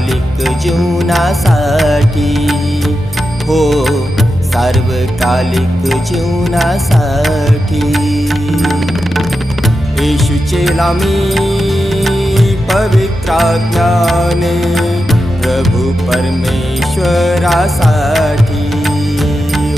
सार्वकालिक जीवनासाठी. हो सार्वकालिक जीवनासाठी. येशूचे लामी पवित्राज्ञाने प्रभू परमेश्वरासाठी.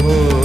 हो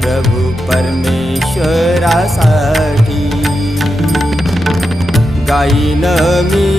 प्रभू परमेश्वरासाठी. गाईन मी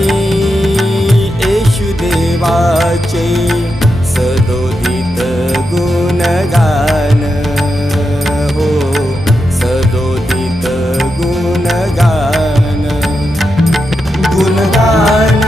सदोदित गुणगान। सदोदित गुणगान गुणगान। गुणगान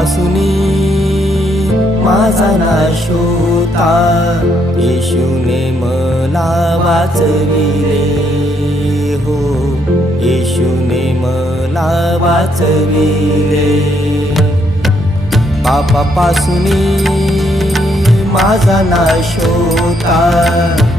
पापापासूनी माझा नाश होता. येशूने मला वाचविले हो. येशूने मला वाचविले. पापापासूनी माझा नाश होता.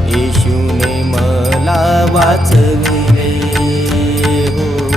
येशूने मला वाचविले हो.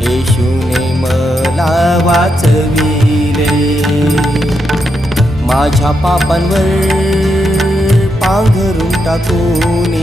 येशूने मला वाचविले. माझ्या पापांवर पांघरून टाकून.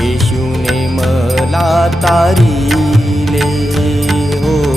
येशूने मला तारीले. हो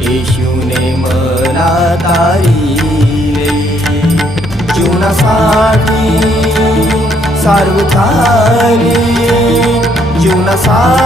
येशूने मला तारीले. जीवनासाठी सार्वकाली जीवनासाठी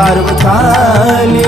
सार्वकाली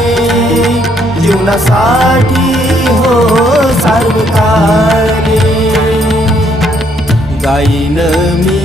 जीवनासाठी हो सार्वकाली गाईन मी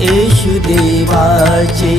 येशू देवाचे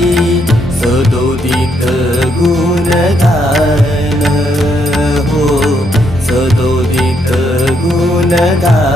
सदोदित गुणगान. हो सदोदित गुणगान.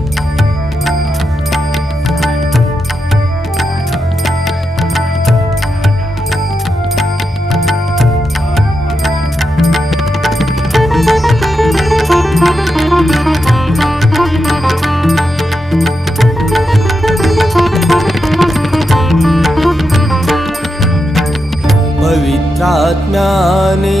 अज्ञाने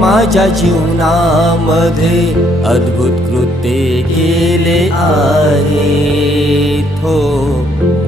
माझ्या जीवनामध्ये अद्भुत कृत्ये केले आहे हो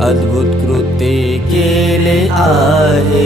अद्भुत कृत्ये केले आहे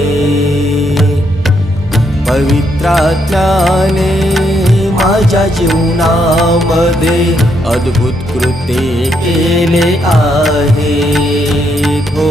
पवित्रात्म्याने माझ्या जीवनामध्ये अद्भुत कृत्ये केले आहे हो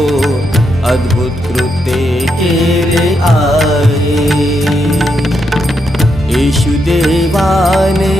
अद्भुत कृत्ये केले आहे. येशुदेवाने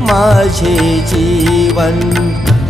माझे जीवन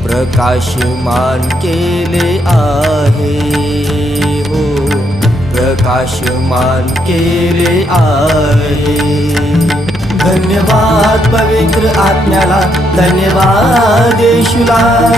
प्रकाशमान केले आहे. हो प्रकाशमान केले आहे. धन्यवाद पवित्र आत्म्याला धन्यवाद येशुला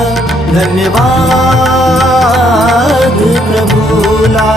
धन्यवाद. धन्यवाद प्रभूला.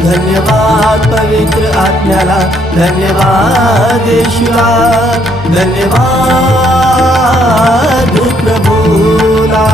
धन्यवाद पवित्र आत्म्याला. धन्यवाद येशूला. धन्यवाद प्रभूला.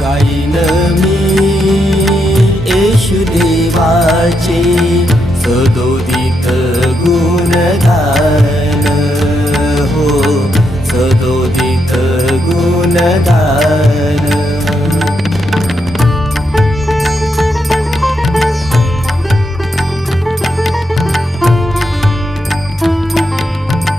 गाईन मी येशू देवाचे.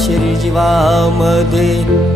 शरी जीवामध्ये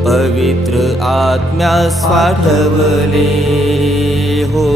पवित्र आत्म्यास पाठवले हो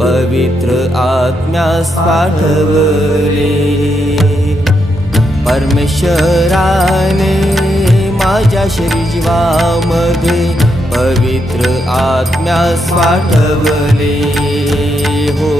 पवित्र आत्म्यास पाठवले परमेश्वराने माझ्या शरी जीवामध्ये पवित्र आत्म्यास पाठवले हो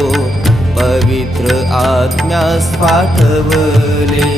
पवित्र आत्म्यास पाठवले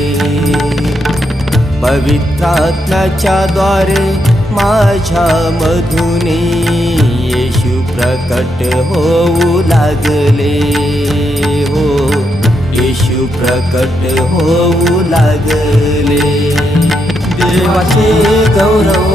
पवित्रात्म्याच्या द्वारे माझ्या मधुने येशू प्रकट होऊ लागले. हो येशू प्रकट होऊ लागले. देवाचे गौरव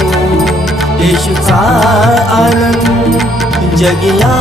येशूचा आनंद जगिया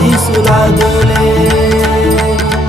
दिसू लागले.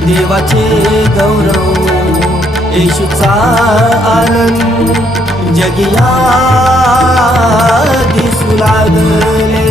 देवाचे गौरव येशूचा आनंद जगिया दिसू लागले.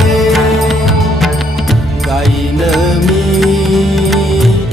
गाईन मी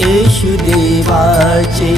येशू देवाचे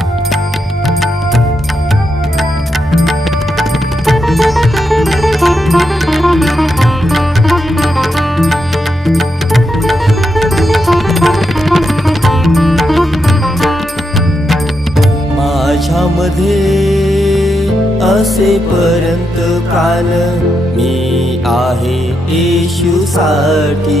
प्राण मी आहे येशूसाठी.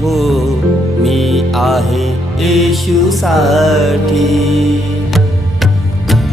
हो मी आहे येशूसाठी.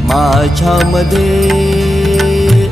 माझ्यामध्ये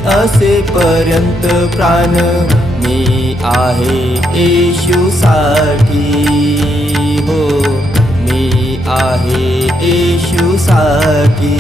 असेपर्यंत प्राण मी आहे येशूसाठी. हो मी आहे येशूसाठी.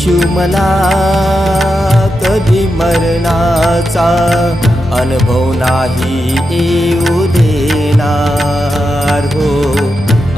येशू मला कधी मरणाचा अनुभव नाही येऊ देणार. हो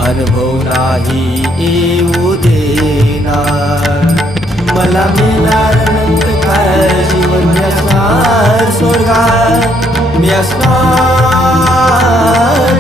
अनुभव नाही येऊ देणार. मला मिळणार अनंत काय जीवन मी असणार स्वर्गात. मी असणार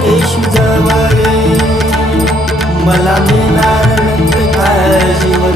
येशू जवळ मला मिळणार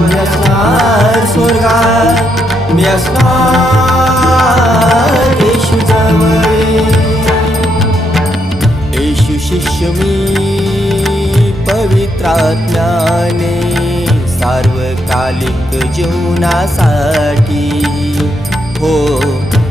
मी असणार स्वर्गात मी असणार येशू जवळ. येशू शिष्य मी पवित्रात्म्याने सार्वकालिक जीवनासाठी. हो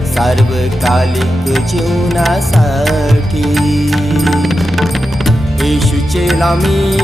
सार्वकालिक जीवनासाठी. येशूचेला मी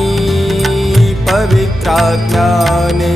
पवित्राज्ञाने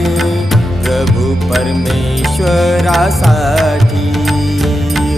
प्रभू परमेश्वरासाठी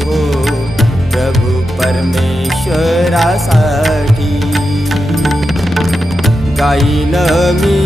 हो। प्रभू परमेश्वरासाठी गाईन मी